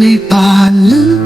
ในป่าลึก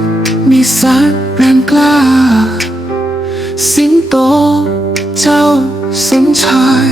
มีสัตว์แรงกล้า สิงโตเจ้าสมชาย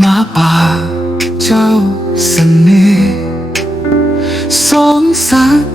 มาป่าเจ้าเสน่ห์สองสัตว์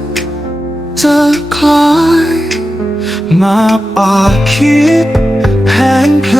จะคล้ายมาป่าคิดแผงเพล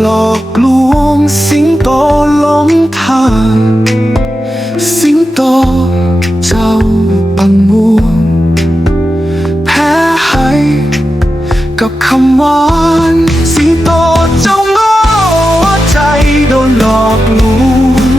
หลอกลวงสิงโตหลงทาง คำหวานสิงโตเจ้าโง่ใจโดนหลอกลวง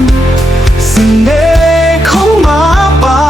เสน่ห์ของหมาป่า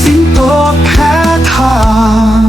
สิงโตแพ้ทาง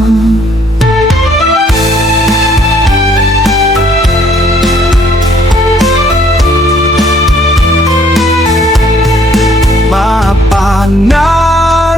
หมาป่าน่า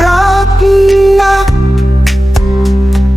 รักนัก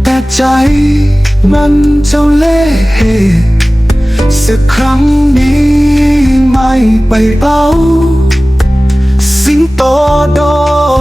แต่ใจ มันเจ้าเล่ห์สักครั้งนี้ไม่ไปเป้าสิงโตโด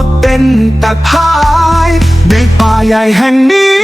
ดเต้นแต่พายในป่าใหญ่แห่งนี้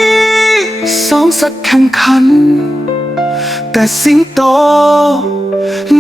สองสัตว์แข่งขัน แต่สิงโต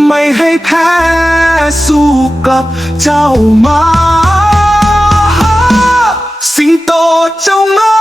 ไม่ให้แพ้สู้กับเจ้ามา สิงโตเจ้าโง่